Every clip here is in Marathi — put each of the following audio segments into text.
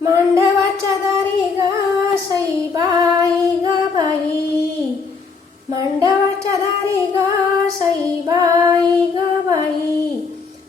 मांडवाच्या दारी ग सईबाई ग बाई. मांडवाच्या दारी ग सईबाई ग बाई.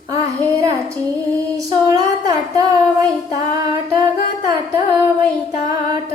आहेराची सोळा ताट वैताट ग ताट वैताट.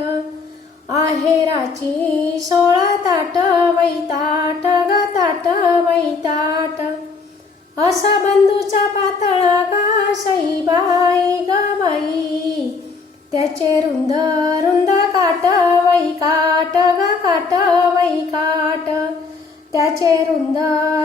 आहेराची सोळा ताट वैताट ग ताट वैताट. असा बंधूचा पातळ ग सईबाई ग बाई. त्याचे रुंद रुंद काट वैकाट ग काट वैकाट त्याचे रुंद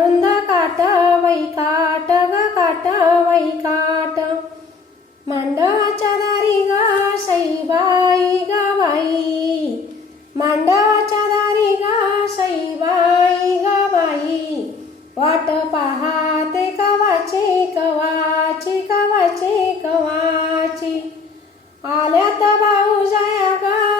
रुंद काट वैकाट ग काट वैकाट मांडवाच्या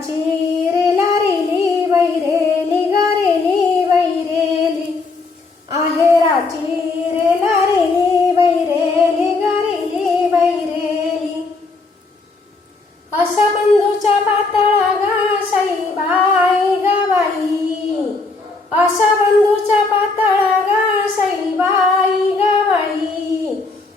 Tati!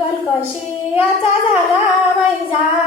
कलकशी याचा झाला बाई झाला.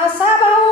Passava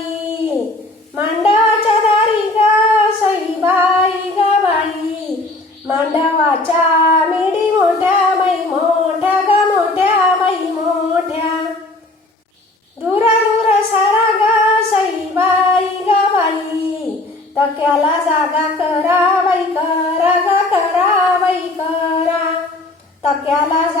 para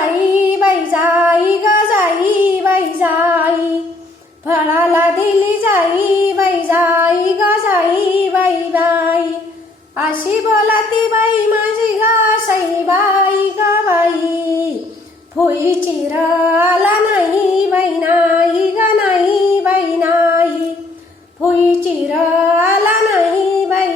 जाई बाई जाई ग जाई बाई जाई. फळाला दिली जाई बाई जाई ग जाई बाई बाई. अशी बोलाती बाई माझी गाई बाई ग बाई. फुई चिराला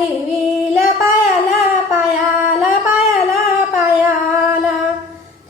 टीव्हीला पायाला पायाला पायाला पायाला.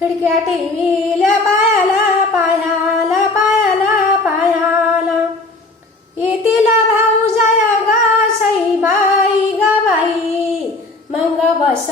खिडक्या ठेवीला पायाला पायाला पायाला पायाला. येतील भाऊ जया गा साईबाई ग बाई. मग बस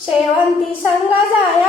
शेवंती संग जाया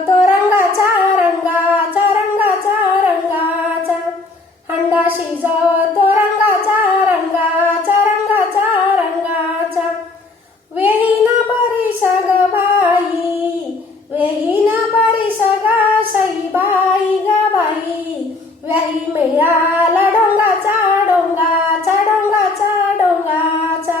व्याही मिळाला डोंगाचा डोंगाचा डोंगाचा डोंगाचा.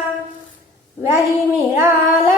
व्याही मिळाला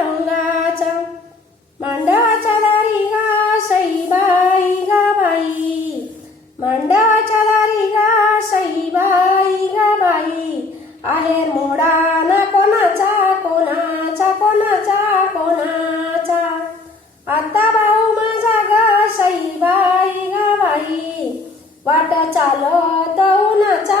वाट चालत उन्हाचा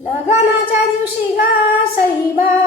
लग्नाच्या दिवशी गा सईबा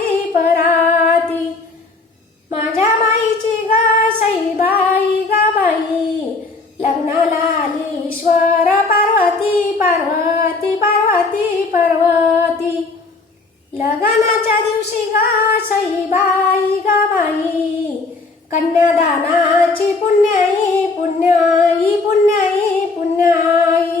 कन्यादानाची पुण्याई पुण्याई पुण्याई पुण्याई.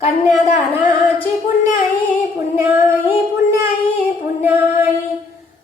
कन्यादानाची पुण्याई पुण्याई पुण्याई पुण्याई.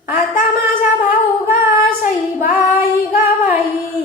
आता माझा भाऊ गा सईबाई गा बाई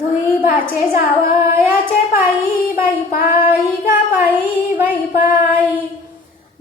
धुई भाचे जावयाचे पायी बाई पायी गा पायी बाई पायी.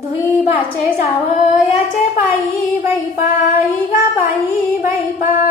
धुई भाचे जावयाचे पायी बाई पायी गा पायी बाई पायी.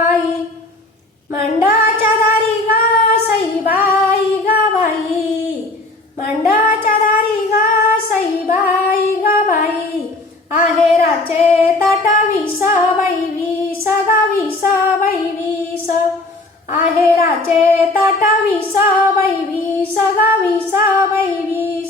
चे ताटावीस बैवीस गावीस बैवीस आहेराचे ताटावीस बैवीस गावीस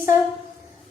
स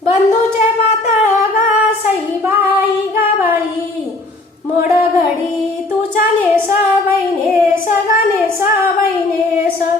बंधूचे पातळ गा सईबाई गाबाई मोड घडी तुझा नेस बैनेस गानेस स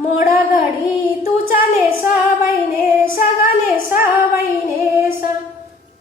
मोड घडी तुझा नेस बैनेस गानेस बैनेस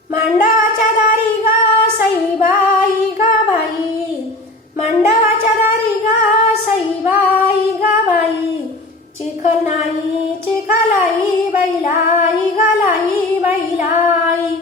मांडवाच्या दारी गा सईबाई गा बाई. मांडवाच्या दारी गा साईबाई गा बाई. चिखल नाही चिखलाई बैलाई गलाई बैलाई.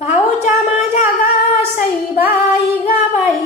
भाऊच्या माझ्या गा सईबाई गा बाई.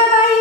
माझ्या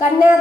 बाई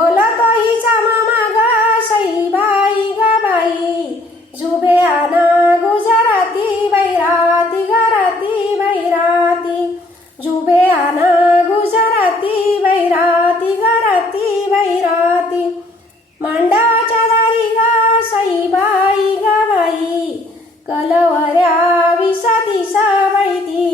बोलतो हिचा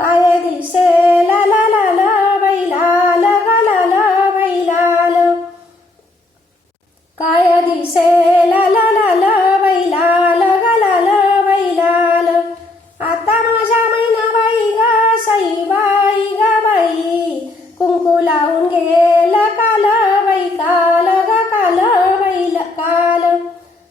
కాయ దిశే లలల వైలాల గలల వైలాల కాయ దిశే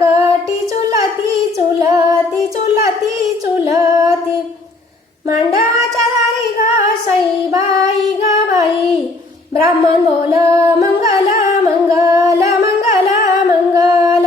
धाकटी चुलती चुलती चुलती चुलती. मांडाच्या दारी ग सई बाई ग बाई. ब्राह्मण बोल मंगल मंगल मंगल मंगल.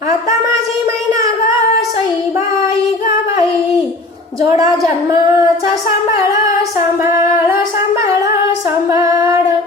आता माझी मैना ग सई बाई ग बाई. जोडा जन्माचा सांभाळ सांभाळ सांभाळ सांभाळ.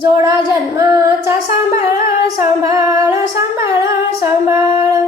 जोडा जन्माचा सांभाळ सांभाळ. सांभाळ.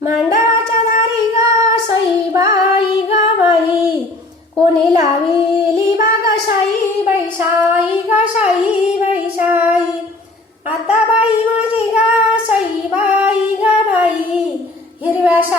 मांडवाच्या दारी गा सईबाई गावाई कोणी लाविली बागाशाई बैशाई गशाई बैशाई आता बाई